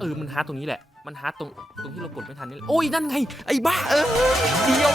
เออมันฮาร์ดตรงนี้แหละ มันฮาร์ดตรงตรงที่เรากดไม่ทันนี่แหละโอ้ยนั่นไงไอ้บ้าเออเดียว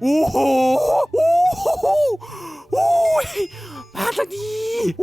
โอ้โหโอ้โหโอ้ย แปดสักที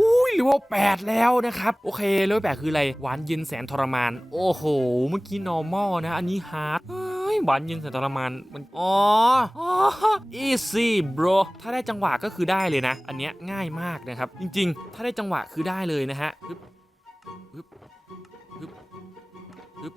อุ้ยหรือว่าแปดแล้วนะครับ โอเคแล้วแปดคืออะไร หวานเย็นแสนทรมาน โอ้โห เมื่อกี้ normal นะ อันนี้ hard เฮ้ยหวานเย็นแสนทรมานมันอ๋ออ๋อ easy bro ถ้าได้จังหวะก็คือได้เลยนะ อันเนี้ยง่ายมากนะครับ จริง ๆ ถ้าได้จังหวะคือได้เลยนะฮะฮึบฮึบฮึบฮึบ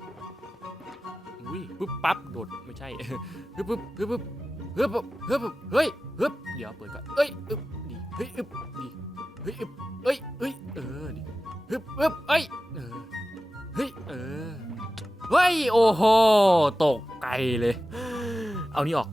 อุ้ยปึ๊บปั๊บโดดไม่ใช่ฮึบฮึบฮึบฮึบฮึบฮึบฮึบเฮ้ยฮึบเดี๋ยวเปิดก่อนเอ้ยอึบดีเฮ้ย ฮึบฮึบเอ้ยเออเฮ้ยเออเฮ้ยโอ้โหตกไกลเลย เอานี่ออก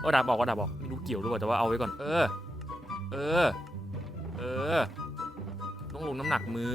เอาดาบออกเอาดาบออกไม่รู้เกี่ยวหรือเปล่าแต่ว่าเอาไว้ก่อน เออ เออ เออ ต้องลงน้ำหนักมือ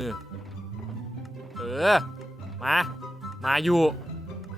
เออ มา มาอยู่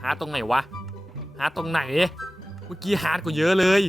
หาตรงไหนวะ หาตรงไหน เมื่อกี้ฮาร์ดกว่าเยอะเลย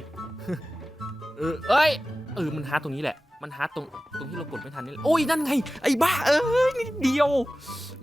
เออ เอ้ย เออ มันฮาร์ดตรงนี้แหละมันฮาร์ดตรงตรงที่เรากดไม่ทันนี่แหละโอ้ยนั่นไงไอ้บ้าเอ้ยนิดเดียว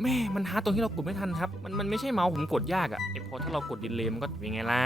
แม่มันฮาร์ดตรงที่เรากดไม่ทันครับ มันมันไม่ใช่เมาส์ผมกดยากอะไอพอถ้าเรากดดินเลมันก็เป็นไงล่ะ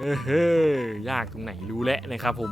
เออเฮ้ยากตรงไหนรู้แล้วนะครับผม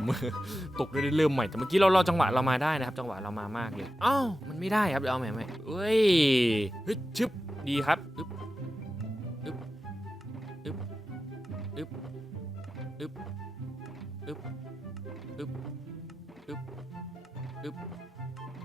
ตกได้เริ่มใหม่แต่เมื่อกี้เราเราจังหวะเรามาได้นะครับ จังหวะเรามามากเลยอ้าวมันไม่ได้ครับเอาใหม่ใหม่เฮ้ยเฮ้ยชึบดีครับอึ๊บอึ๊บอึ๊บอึ๊บอึ๊บอึ๊บอึ๊บ อึบอึบ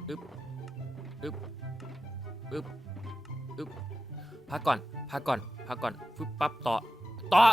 อึบอึบอึบอึบพักก่อน พักก่อน พักก่อนฟึบปั๊บต่อ ต่อ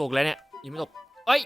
ตกแล้วเนี่ย ยังไม่ตก เอ้ย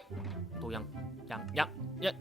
ตกยัง ยัง ยังยัง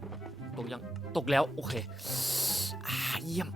ตกยัง ตกแล้ว โอเคอ่าเยี่ยม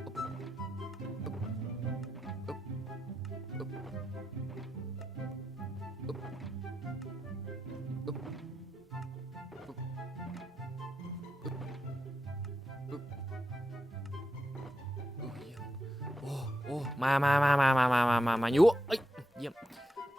มามามามามามามามามายุเอ้ยเยี่ยม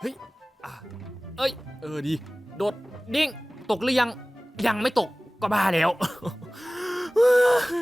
เฮ้ยอะเอ้ยเออดีโดดดิ้งตกหรือยังยังไม่ตกก็บ้าแล้ว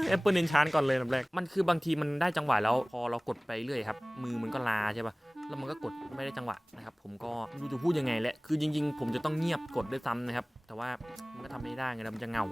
แอปเปิลเนนชานก่อนเลยลำแรกมันคือบางทีมันได้จังหวะแล้วพอเรากดไปเรื่อยครับมือมันก็ลาใช่ปะแล้วมันก็กดไม่ได้จังหวะนะครับผมก็ไม่รู้จะพูดยังไงแหละคือจริง ๆ ผมจะต้องเงียบกดด้วยซ้ำนะครับแต่ว่ามันก็ทำไม่ได้ไงนะมันจะเหงา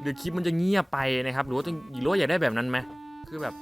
เดี๋ยวคลิปมันจะเงียบไปนะครับหรือว่าต้องหรือว่าอยากได้แบบนั้นไหมคือแบบ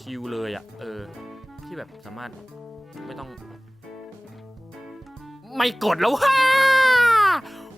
ชิวๆเลยอะเออ ที่แบบสามารถไม่ต้อง ไม่กดแล้วฮ่า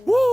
วู้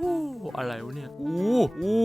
วู้อะไรวะเนี่ยอู้อู้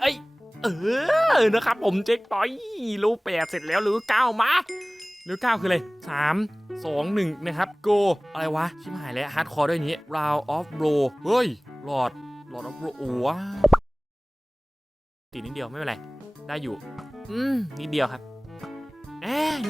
ไอเออนะครับ ผมเจ๊กปอยรูปแปดเสร็จแล้วหรือเก้ามาหรือเก้าคืออะไรสามสองหนึ่งนะครับ go อะไรวะ ชิมหายแล้วฮาร์ดคอร์ด้วยนี้ round of blow เฮ้ยหลอดหลอด of blow โอ้ว้าวตีนิดเดียวไม่เป็นไร ได้อยู่ อืมนิดเดียวครับ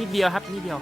นิดเดียวครับนิดเดียว